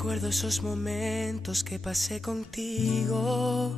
recuerdo esos momentos que pasé contigo.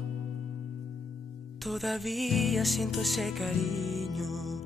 Todavía siento ese cariño,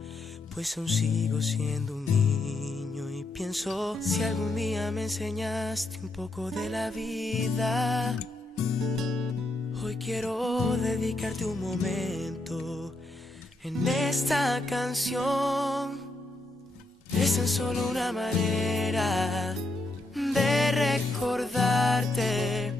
pues aún sigo siendo un niño y pienso si algún día me enseñaste un poco de la vida. Hoy quiero dedicarte un momento en esta canción. Es tan solo una manera recordarte.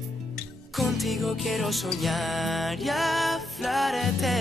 Contigo quiero soñar y hablarte.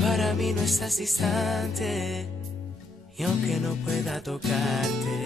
Para mí no estás distante y aunque no pueda tocarte,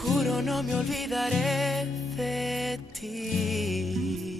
juro no me olvidaré de ti.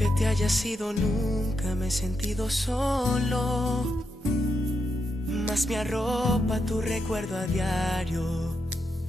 Aunque te haya sido, nunca me he sentido solo. Más me arropa tu recuerdo a diario.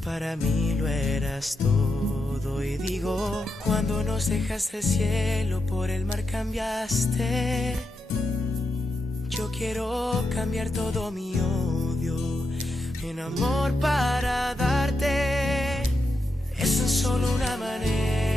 Para mí lo eras todo. Y digo, cuando nos dejaste el cielo por el mar cambiaste. Yo quiero cambiar todo mi odio en amor para darte. Es solo una manera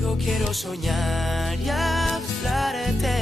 Contigo quiero soñar y hablarte.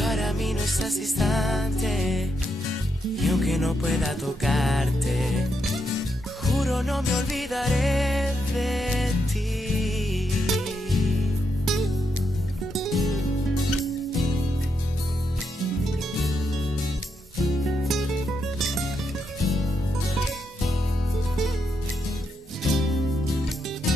Para mí no estás distante y aunque no pueda tocarte, juro no me olvidaré de ti.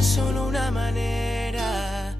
solo una manera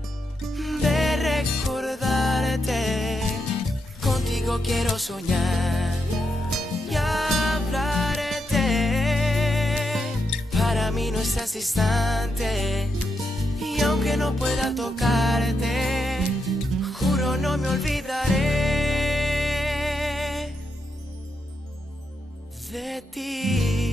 de recordarte. Contigo quiero soñar y hablarte. Para mí no estás distante y aunque no pueda tocarte, juro no me olvidaré.